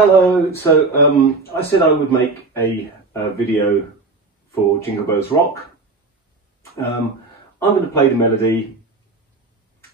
Hello, so um, I said I would make a, a video for Jingle Bells Rock. Um, I'm going to play the melody,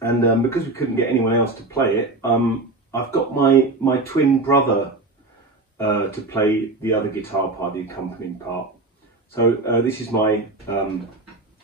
and um, because we couldn't get anyone else to play it, um, I've got my, my twin brother uh, to play the other guitar part, the accompanying part. So uh, this is my um,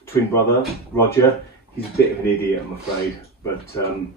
twin brother, Roger. He's a bit of an idiot, I'm afraid, but um,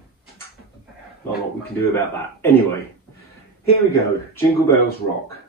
not a lot we can do about that. Anyway, here we go, Jingle Bells Rock.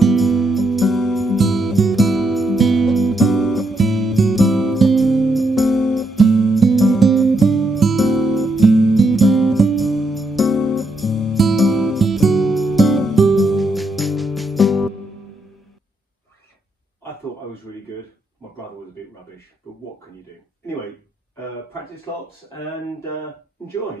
I was really good. My brother was a bit rubbish, but what can you do? Anyway, uh, practice lots and uh, enjoy.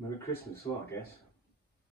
Merry Christmas, well, I guess.